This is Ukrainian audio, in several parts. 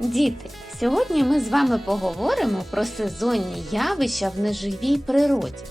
Діти, сьогодні ми з вами поговоримо про сезонні явища в неживій природі.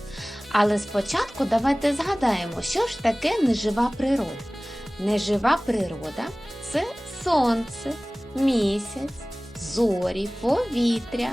Але спочатку давайте згадаємо, що ж таке нежива природа. Нежива природа це сонце, місяць, зорі, повітря,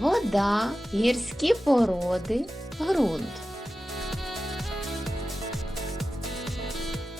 вода, гірські породи, ґрунт.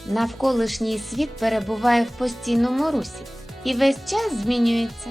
Навколишній світ перебуває в постійному русі і весь час змінюється.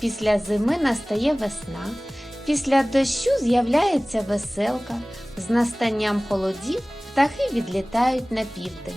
Після зими настає весна, після дощу з'являється веселка, з настанням холодів птахи відлітають на південь.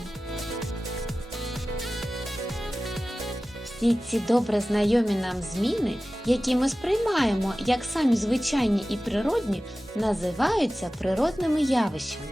Всі ці добре знайомі нам зміни, які ми сприймаємо як самі звичайні і природні, називаються природними явищами.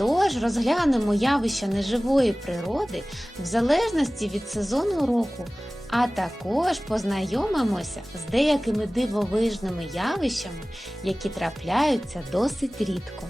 Тож розглянемо явища неживої природи в залежності від сезону року, а також познайомимося з деякими дивовижними явищами, які трапляються досить рідко.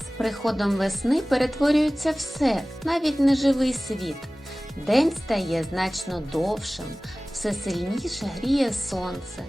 З приходом весни перетворюється все, навіть неживий світ. День стає значно довшим, все сильніше гріє сонце.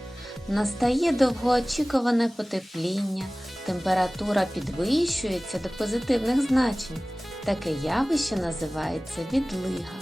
Настає довгоочікуване потепління, температура підвищується до позитивних значень. Таке явище називається відлига.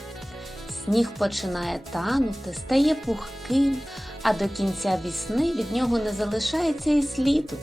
Сніг починає танути, стає пухким, а до кінця вісни від нього не залишається і сліду.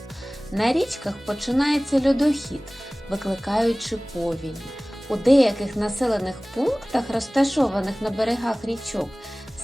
На річках починається льодохід, викликаючи повінь. У деяких населених пунктах, розташованих на берегах річок,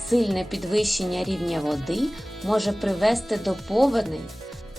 сильне підвищення рівня води може привести до повеней.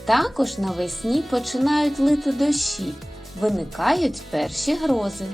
Також навесні починають лити дощі, виникають перші грози.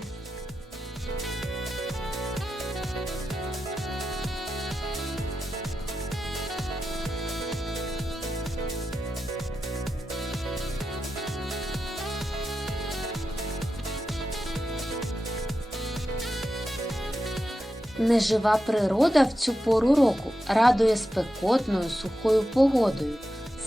Нежива природа в цю пору року радує спекотною сухою погодою,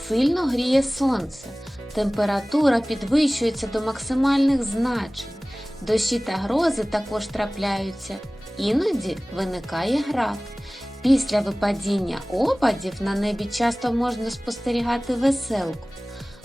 сильно гріє сонце, температура підвищується до максимальних значень, дощі та грози також трапляються, іноді виникає град. Після випадіння опадів на небі часто можна спостерігати веселку.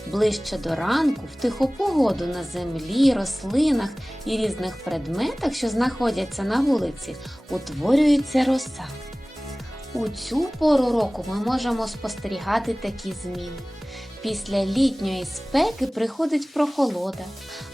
Ближче до ранку в тиху погоду на землі, рослинах і різних предметах, що знаходяться на вулиці, утворюється роса. У цю пору року ми можемо спостерігати такі зміни. Після літньої спеки приходить прохолода,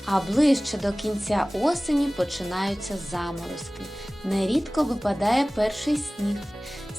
а ближче до кінця осені починаються заморозки. Нерідко випадає перший сніг.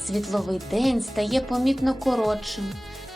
Світловий день стає помітно коротшим.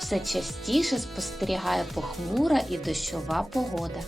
Все частіше спостерігає похмура і дощова погода.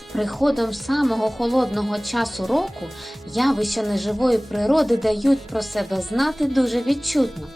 З приходом самого холодного часу року явища неживої природи дають про себе знати дуже відчутно.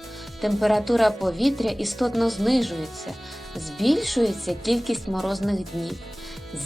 Температура повітря істотно знижується, збільшується кількість морозних днів.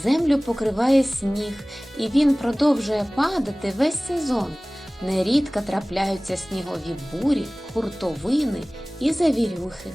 Землю покриває сніг, і він продовжує падати весь сезон. Нерідко трапляються снігові бурі, хуртовини і завірюхи.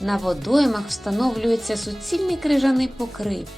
На водоймах встановлюється суцільний крижаний покрив.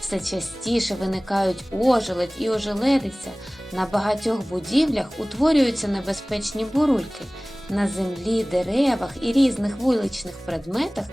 Все частіше виникають ожеледь і ожеледиця. На багатьох будівлях утворюються небезпечні бурульки. На землі, деревах і різних вуличних предметах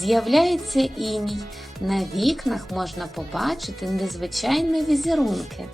з'являється іній. На вікнах можна побачити незвичайні візерунки.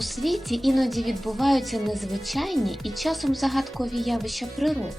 У світі іноді відбуваються незвичайні і часом загадкові явища природи.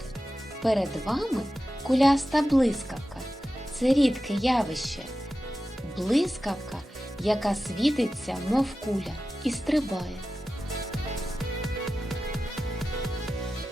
Перед вами куляста блискавка. Це рідке явище. Блискавка, яка світиться, мов куля, і стрибає.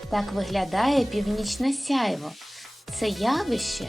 Так виглядає північне сяйво. Це явище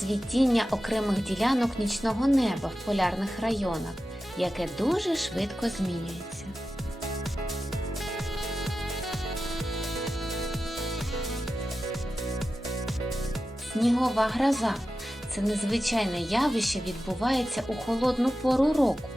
світіння окремих ділянок нічного неба в полярних районах, яке дуже швидко змінюється. Снігова гроза це незвичайне явище відбувається у холодну пору року.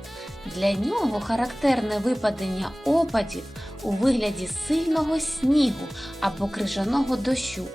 Для нього характерне випадення опадів у вигляді сильного снігу або крижаного дощу.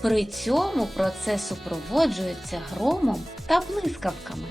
При цьому процес супроводжується громом та блискавками.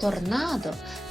Торнадо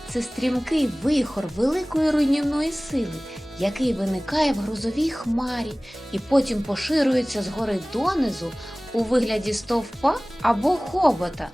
це стрімкий вихор великої руйнівної сили, який виникає в грозовій хмарі і потім поширюється згори донизу у вигляді стовпа або хобота